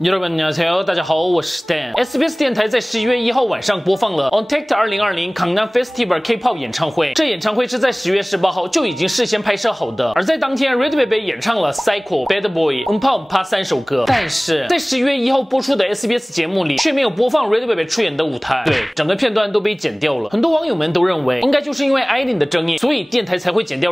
여러분안녕하세요大家好，我是 Dan。SBS 电台在十一月一号晚上播放了 On Take 二零二零港南 Festival K-pop 演唱会。这演唱会是在十月十八号就已经事先拍摄好的。而在当天，RedVelvet 演唱了 Cycle、Bad Boy、u n p a u n p a 三首歌。但是在十一月一号播出的 SBS 节目里，却没有播放 RedVelvet 出演的舞台。对，整个片段都被剪掉了。很多网友们都认为，应该就是因为 Idol 的争议，所以电台才会剪掉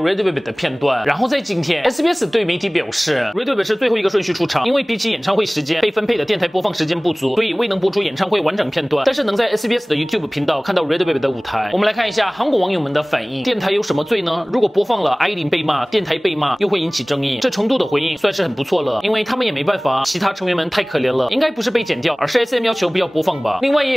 RedVelvet 的片段。然后在今天，SBS 对媒体表示，RedVelvet 是最后一个顺序出场，因为比起演唱会时间被 分配的电台播放。时间不足，所以未能播出演唱会完整片段。但是能在 SBS 的 YouTube 频道看到 RedVelvet 的舞台。我们来看一下韩国网友们的反应。电台有什么罪呢？如果播放了艾琳被骂，电台被骂，又会引起争议。这程度的回应算是很不错了，因为他们也没办法，其他成员们太可怜了。应该不是被剪掉，而是 SM 要求不要播放吧。另外也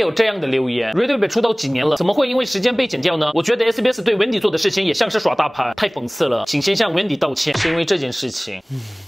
有这样的留言：RedVelvet 出道几年了，怎么会因为时间被剪掉呢？我觉得 SBS 对 Wendy 做的事情也像是耍大牌，太讽刺了，请先向 Wendy 道歉，是因为这件事情。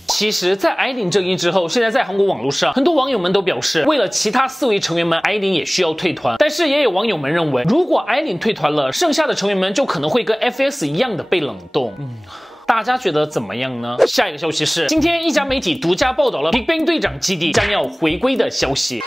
其实，在艾琳争议之后，现在在韩国网络上，很多网友们都表示，为了其他四位成员们，艾琳也需要退团。但是，也有网友们认为，如果艾琳退团了，剩下的成员们就可能会跟 FS 一样的被冷冻。嗯。大家觉得怎么样呢？下一个消息是，今天一家媒体独家报道了 BigBang 队长基地将要回归的消息，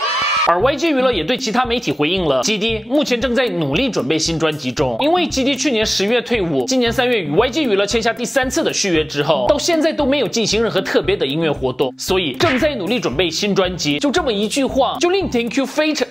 而 YG 娱乐也对其他媒体回应了，基地目前正在努力准备新专辑中，因为基地去年十月退伍，今年三月与 YG 娱乐签下第三次的续约之后，到现在都没有进行任何特别的音乐活动，所以正在努力准备新专辑。就这么一句话，就令 Thank you 非常。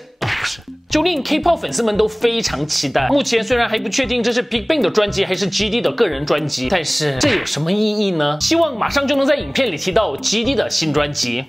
就令 K-pop 粉丝们都非常期待。目前虽然还不确定这是 BigBang 的专辑还是 GD 的个人专辑，但是这有什么意义呢？希望马上就能在影片里提到 GD 的新专辑。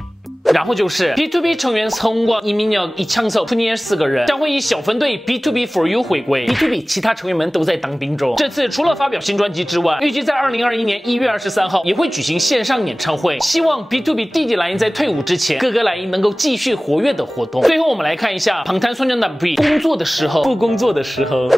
然后就是 B2B 成员성광이민혁이창석 푸니엘四个人将会以小分队 B2B For You 回归。B2B 其他成员们都在当兵中。这次除了发表新专辑之外，预计在二零二一年一月二十三号也会举行线上演唱会。希望 B2B 弟弟莱茵在退伍之前，哥哥莱茵能够继续活跃的活动。最后我们来看一下，방탄소년단 B 工作的时候，不工作的时候。